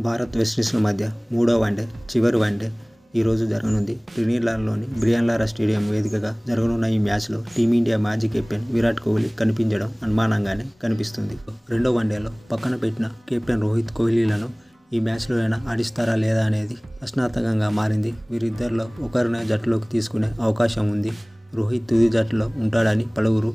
భారత్ వెస్టిండీస్ల మధ్య మూడో వన్డే చివరి వన్డే ఈరోజు జరగనుంది. ట్రినీలాలోని బ్రియాన్లారా స్టేడియం వేదికగా జరగనున్న ఈ మ్యాచ్లో టీమిండియా మాజీ కెప్టెన్ విరాట్ కోహ్లీ కనిపించడం అనుమానంగానే కనిపిస్తుంది. రెండో వన్డేలో పక్కన పెట్టిన కెప్టెన్ రోహిత్ కోహ్లీలను ఈ మ్యాచ్లో అయినా ఆడిస్తారా లేదా అనేది ప్రశ్నార్థకంగా మారింది. వీరిద్దరిలో ఒకరినే జట్టులోకి తీసుకునే అవకాశం ఉంది. రోహిత్ తుది జట్టులో ఉంటాడని పలువురు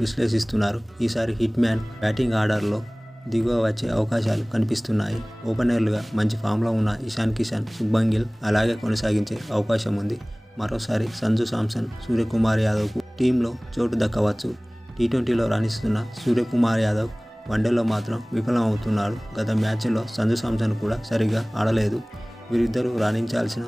విశ్లేషిస్తున్నారు. ఈసారి హిట్ మ్యాన్ బ్యాటింగ్ ఆర్డర్లో దిగువ వచ్చే అవకాశాలు కనిపిస్తున్నాయి. ఓపెనర్లుగా మంచి ఫామ్లో ఉన్న ఇషాన్ కిషన్ శుభ్మన్ గిల్ అలాగే కొనసాగించే అవకాశం ఉంది. మరోసారి సంజు సామ్సన్ సూర్యకుమార్ యాదవ్కు టీంలో చోటు దక్కవచ్చు. టీ ట్వంటీలో రాణిస్తున్న సూర్యకుమార్ యాదవ్ వన్డేలో మాత్రం విఫలమవుతున్నాడు. గత మ్యాచ్లో సంజు సామ్సన్ కూడా సరిగా ఆడలేదు. వీరిద్దరూ రాణించాల్సిన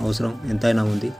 అవసరం ఎంతైనా ఉంది.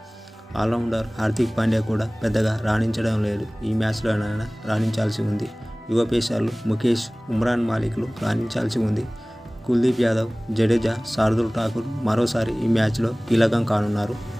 ఆల్రౌండర్ హార్దిక్ పాండ్యా కూడా పెద్దగా రాణించడం లేదు. ఈ మ్యాచ్లోనైనా రాణించాల్సి ఉంది. యువ పేసర్లు ముఖేష్ ఉమ్రాన్ మాలిక్లు రాణించాల్సి ఉంది. కుల్దీప్ యాదవ్ జడేజా శార్దుల్ ఠాకూర్ మరోసారి ఈ మ్యాచ్లో కీలకం కానున్నారు.